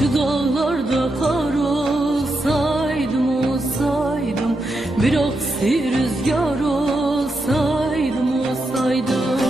Şu dağlarda kar olsaydım olsaydım Bir aksi rüzgar olsaydım olsaydım.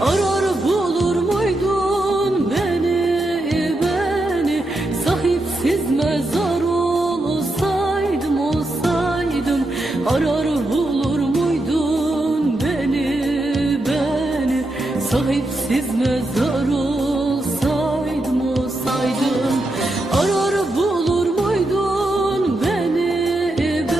Arar bulur muydun beni beni? Sahipsiz mezar olsaydım olsaydım. Arar bulur muydun beni beni? Sahipsiz mezar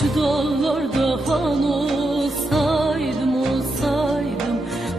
Şu dağlarda han olsaydım olsaydım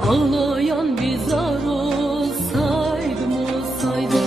Ağlayan bir zar olsaydım olsaydım.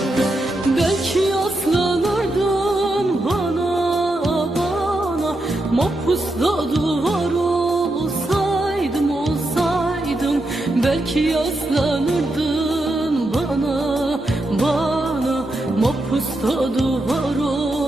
Belki yaslanırdın bana bana Mahpusla duvar olsaydım olsaydım. Belki yaslanırdın bana bana Mahpusta duvar olsaydım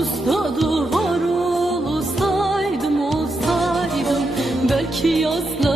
Mahpusta duvar olsaydım olsaydım. Belki yaslanırdın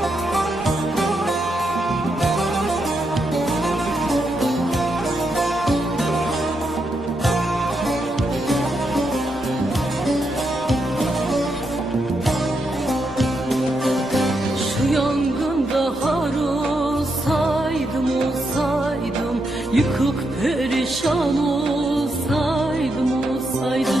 Yıkık perişan olsaydım olsaydım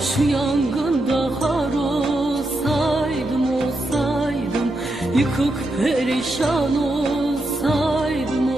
Şu yangında har olsaydım olsaydım Yıkık perişan olsaydım